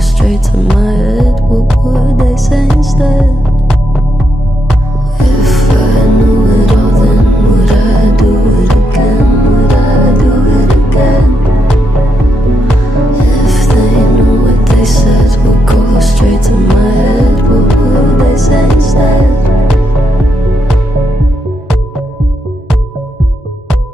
straight to my head. What would they say instead?